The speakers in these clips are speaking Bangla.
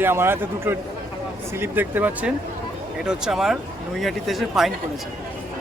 যে আমার হাতে দুটো স্লিপ দেখতে পাচ্ছেন, এটা হচ্ছে আমার নৈহাটিতে এসে ফাইন করেছে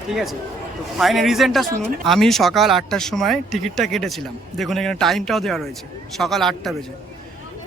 ঠিক আছে? তো ফাইনের রিজনটা শুনুন। আমি সকাল আটটার সময় টিকিটটা কেটেছিলাম। দেখুন, এখানে টাইমটাও দেওয়া রয়েছে, সকাল আটটা বেজে।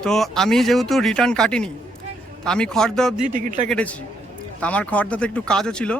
তো আমি যেহেতু রিটার্ন কাটিনি, তো আমি খর্দা অবধি টিকিটটা কেটেছি। তো আমার খর্দাতে একটু কাজও ছিল।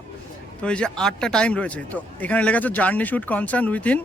তো এই যে আটটা টাইম রয়েছে, তো এখানে লেখা আছে journey shoot concern within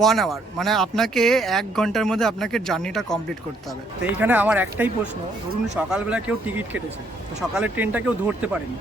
one hour মানে আপনাকে এক ঘণ্টার মধ্যে আপনাকে জার্নিটা কমপ্লিট করতে হবে। তো এইখানে আমার একটাই প্রশ্ন, ধরুন সকালবেলা কেউ টিকিট কেটেছে, তো সকালের ট্রেনটা কেউ ধরতে পারেনি,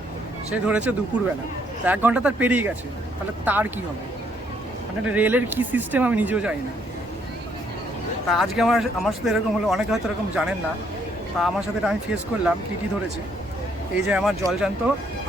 সে ধরেছে দুপুরবেলা, তো এক ঘণ্টা তার পেরিয়ে গেছে, তাহলে তার কি হবে? মানে এটা রেলের কি সিস্টেম আমি নিজেও জানি না। তা আজকে আমার আমার সাথে এরকম হলো, অনেকে হয়তো এরকম জানেন না, তা আমার সাথে আমি ফেস করলাম, কী কী ধরেছে, এই যে আমার জলজান্ত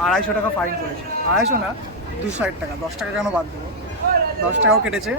আড়াইশো টাকা ফাইন করেছে। আড়াইশো না দুশো ষাট টাকা, দশ টাকা কেন বাদ দেবো? দশ টাকাও কেটেছে,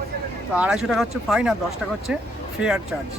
তো আড়াইশো টাকা হচ্ছে ফাইন আর দশ টাকা হচ্ছে ফেয়ার চার্জ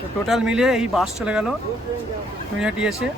তো টোটাল মিলিয়ে এই বাস চলে গেল নৈহাটি এসে।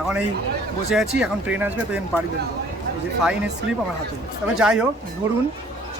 এখন এই বসে আছি, এখন ট্রেন আসবে তো বাড়ি দেবো এই যে ফাইনের স্লিপ আমার হাতে। তবে যাই হোক, ধরুন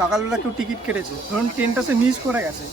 সকালবেলা কেউ টিকিট কেটেছে, ধরুন ট্রেনটা সে মিস করে গেছে,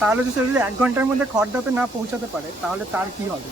তাহলে যদি সে যদি এক ঘণ্টার মধ্যে খড়দাতে না পৌঁছাতে পারে, তাহলে তার কি হবে?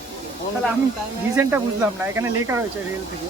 তাহলে আমি রিজনটা বুঝলাম না, এখানে লেখা রয়েছে রেল থেকে।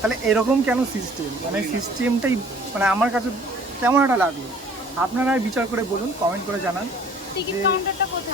তাহলে এরকম কেন সিস্টেম মানে সিস্টেমটাই মানে আমার কাছে কেমন একটা লাগল? আপনারা বিচার করে বলুন কমেন্ট করে জানান যে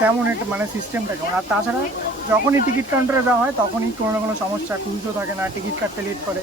কেমন একটা মানে সিস্টেমটা কেমন? আর তাছাড়া যখনই টিকিট কাউন্টারে দেওয়া হয় তখনই কোনো না কোনো সমস্যা খুঁজতেও থাকে না টিকিট কাটতে লেট করে।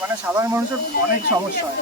মানে সাধারণ মানুষের অনেক সমস্যা হয়।